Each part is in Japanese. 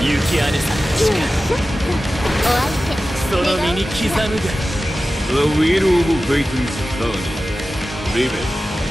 雪姉さんその身に刻むが The of Fate's Turn Level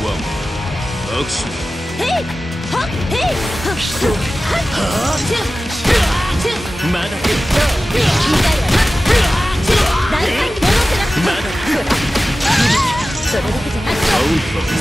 1アクイまだまだれな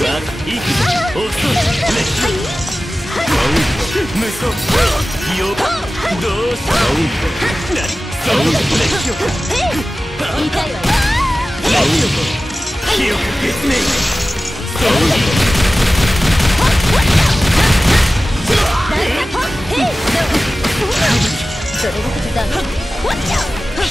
い行くぞ遅い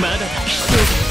まだだ。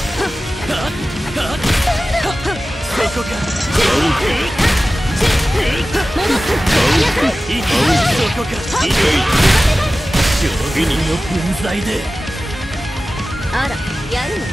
在であらやるのね。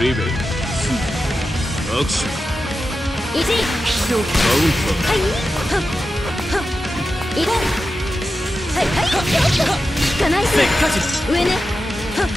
リベルアクション1カウンターはい。い。がはい。はい。引かない。とせっかち上ねカウン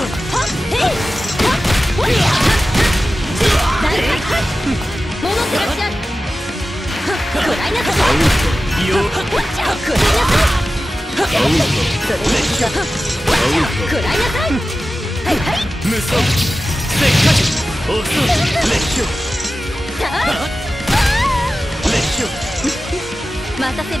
待たせる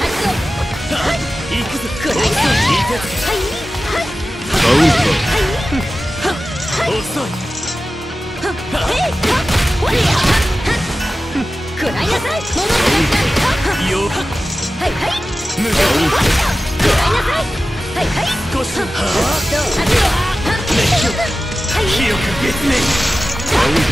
気？ラ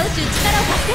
ウチュ力を貸して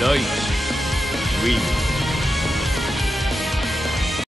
ライト week.